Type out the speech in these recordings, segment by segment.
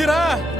ធី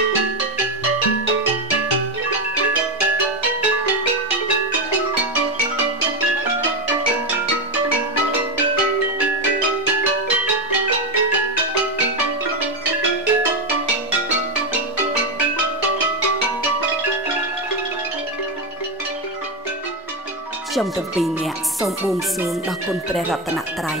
ខ្ញុំទាំងពីរនាក់សូមបួងសួងដល់គុណព្រះរតនត្រ័យ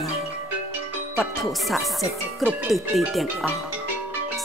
វត្ថុស័ក្តិសិទ្ធិគ្រប់ទិសទីទាំងអស់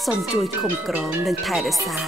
សូមជួយคุ้មគ្រងនិងថែរក្សា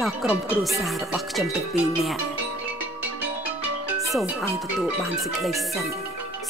ដល់ក្រុមគ្រួសាររបស់ខ្ញុំទាំងពីរនាក់សូមឲ្យទទួលបានសេចក្តីសុខ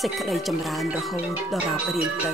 សេចក្តីចម្រើនរហូតដល់រាបរៀងទៅ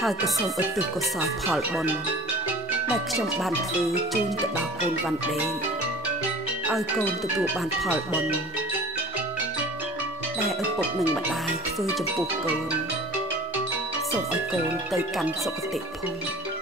ហើយក៏សូមឧទ្ទិសកុសលផលបុណ្យដែលខ្ញុំបានធ្វើជូនទៅដល់កូនវ៉ាន់ដេង ឲ្យកូនទទួលបានផលបុណ្យដែលឪពុកនិងម្ដាយធ្វើចំពោះកូនសូមឲ្យកូនទៅកាន់សុគតិភូមិ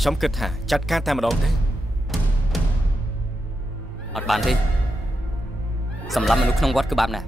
ខ្ញុំគិតថាចាត់ការតែម្ដងទេអត់បានទេសម្រាប់មនុស្សក្នុងវត្តគឺបាបណាស់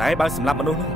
តែបើសម្រាប់មនុស្សនោះ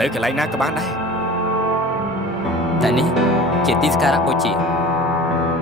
នៅកន្លែងណាក៏បានដែរតែនេះជាទីសក្ការៈបូជា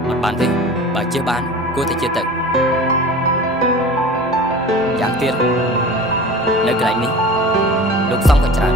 អត់បានទេបើជឿបានគួរតែជឿទៅយ៉ាងទៀតនៅកន្លែងនេះលោកសំក៏ច្រើន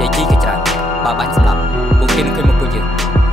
យាយជីក៏ច្រើន បើបាញ់សម្រាប់ពួកគេនឹងឃើញមកពួកយើងថ្ងៃ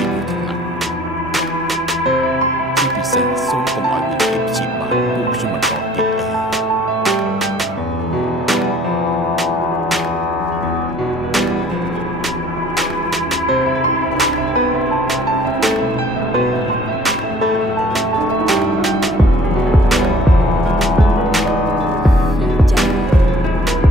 nhìn thằng nào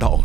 អឺតើអូន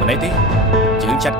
មិនអីទេយើងចា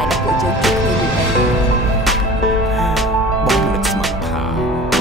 គឺជាកន្លែងដែលពួកយើងជួបគ្នានេះឯងបងមិននឹកស្មានថា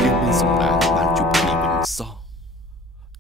យើងមានសំណាងបានជួបគ្នាវិញសោះ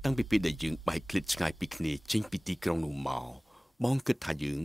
តាំងពីពេលដែលយើងបែកឃ្លាតឆ្ងាយពីគ្នាចេញពីទីក្រុងនោះមកបងគិតថាយើង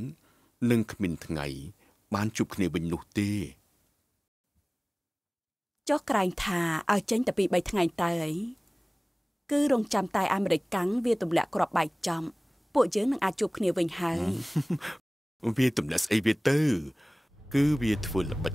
នឹងគ្មានថ្ងៃ បានជួបគ្នាវិញនោះទេចុះក្រែងថាឲ្យចេញតែពី3ថ្ងៃទៅអីគឺរងចាំតែអាមេរិកកាំងវាទម្លាក់គ្រាប់បែកចំពួកយើងនឹងអាចជួបគ្នាវិញហើយ វាទំនាក់ស្អីវាទៅ គឺវាធ្វើល្បិច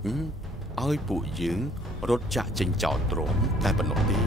ឲ្យពួកយើងរត់ចាក់ចេញចោលទ្រាំតែប៉ុណ្ណោះទេ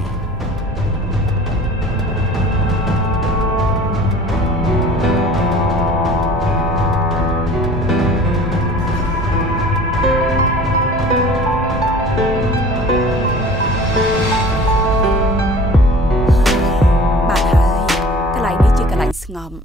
បាទហើយកន្លែងនេះជាកន្លែងស្ងប់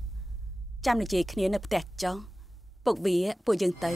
ចាំនិយាយគ្នានៅផ្ទះចុះ ពុកវាពួកយើងទៅ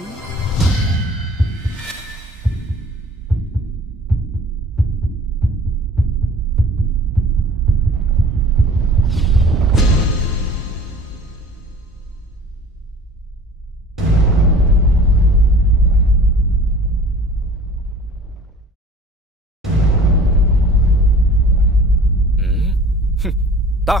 តោះ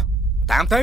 តាមទៅ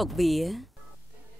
ពុកវា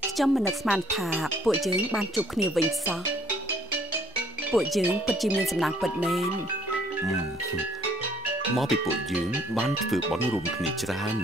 ខ្ញុំមិននឹកស្មានថាពួកយើងបានជួបគ្នាវិញសោះពួកយើងពិតជាមានសំណាងពិតមែនមកពីពួកយើងបានធ្វើបន់រួមគ្នាច្រើន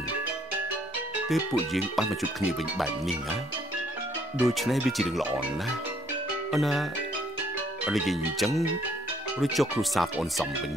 ទើបពួកយើងបានមកជួបគ្នាវិញបែបនេះណាដូច្នេះវាជារឿងល្អណាស់អណារយអញ្ចឹងឬចុះគ្រូសាប្អូនសំវិញ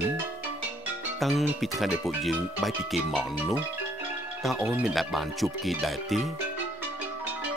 តាំងពីថ្ងៃដែលពួកយើងបែកពីគេមកនោះតើអូនមានដែលបានជួបគេដែរទេ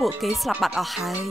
ពួកគេស្លាប់បាត់អស់ហើយ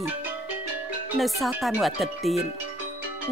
នៅសល់តែមួយអាទិត្យទៀត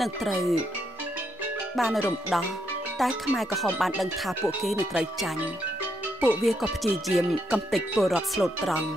នឹងត្រូវបានរំដោះតែខ្មែរក្រហមបានដឹងថាពួកគេនឹងត្រូវចាញ់ពួកវាក៏ព្យាយាមកំទេចពលរដ្ឋស្លូតត្រង់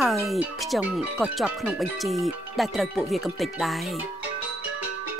ហើយខ្ញុំក៏ជាប់ក្នុងបញ្ជីដែលត្រូវពួកវាកំទេចដែរ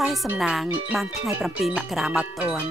តែសំណាងបានថ្ងៃ7មករាមកតាន់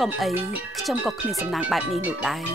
កុំអីខ្ញុំក៏គ្មានសំណាងបែបនេះនោះដែរ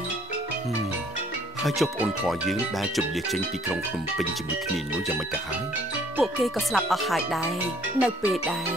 ហឹមហើយចុះប្អូនប្រុសយើងដែលជម្លៀសចេញពីក្រុងភ្នំពេញជាមួយគ្នានោះយ៉ាងម៉េចទៅហើយពួកគេក៏ស្លាប់អស់ហើយដែរនៅពេលដែល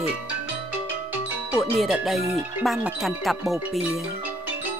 ពួកនារតីបានមកកាន់កាប់បូព៌ា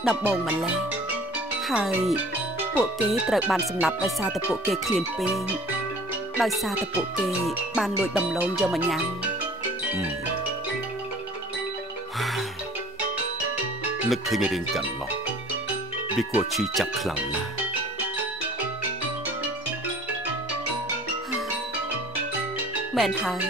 ដំបងម្លេះហើយពួកគេត្រូវបានសម្លាប់ដោយសារតែពួកគេឃ្លានពេកដោយសារតែពួកគេបានលួចដំឡូងយកមកញ៉ាំហឹមនឹកឃើញរឿងកាន់ឡោះវាគួរឈឺចាប់ខ្លាំងណាស់ មែនហើយ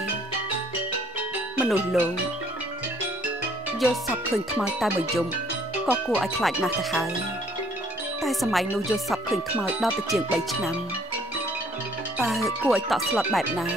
មនុស្សលោកយកសពឃើញខ្មោចតែមួយយំក៏គួរឲ្យខ្លាចណាស់ទៅហើយតែសម័យនោះយកសពឃើញខ្មោចដល់ទៅជាង3ឆ្នាំតើគួរឲ្យតក់ស្លុតបែបណា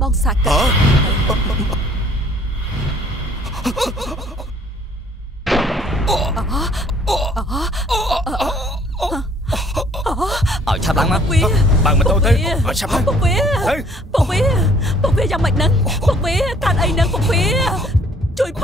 បងសាកត ឲ្យឆាប់ឡើងមកវាបើកម៉ូតូទៅមកឆាប់ឡើងពុកវាទៅពុកវាពុកវាយ៉ាងម៉េចហ្នឹងពុកវាកាន់អីហ្នឹងពុកវាជួយផ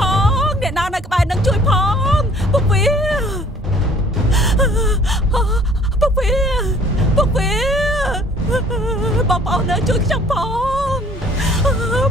ងអ្នកណានៅក្បែរហ្នឹងជួយផងពុកវាពុកវាពុកវាបងប្អូននៅជួយខ្ញុំផង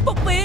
ពុកវា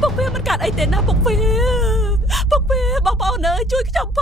ពុកវាមិនកាត់អីទេណាពុកវាពុកវាបងប្អូនអើយជួយខ្ញុំផ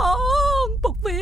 ងពុកវា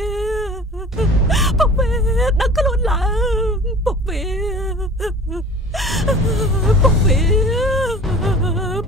ពុកវា ដឹងខ្លួនឡើងពុកវាពុកវា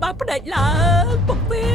បានផ្ដេចឡើងពុកវា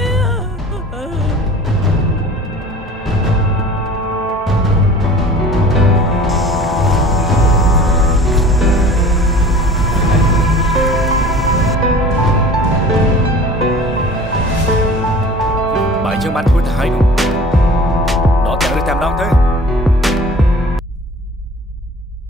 បើអ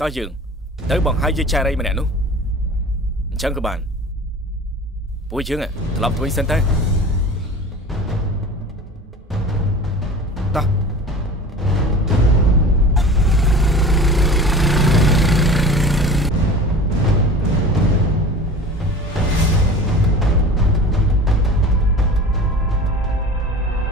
តែរឹសតែម្ដងទៅតោះយើងទៅបង្ហាញយាយចារីម្នាក់នោះអញ្ចឹងក៏បានពួកយើងอะត្រឡប់ទៅវិញសិនទៅ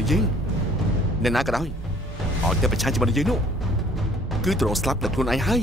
ជាមួយនឹងយើងអ្នកណាក៏ដោយឲ្យតែប្រឆាំងជាមួយនឹងយើងនោះគឺត្រូវស្លាប់ដោយខ្លួនឯងហើយ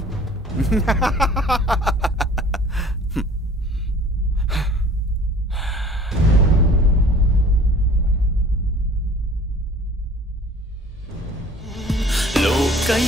លោកី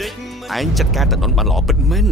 ដេចឯងចាត់ការតននបានល្អពិតមែន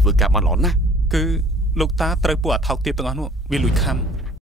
ធ្វើការបានល្អណាស់គឺលោកតាត្រូវពួកអាថោកទៀតទាំងអស់នោះវាលួចខំ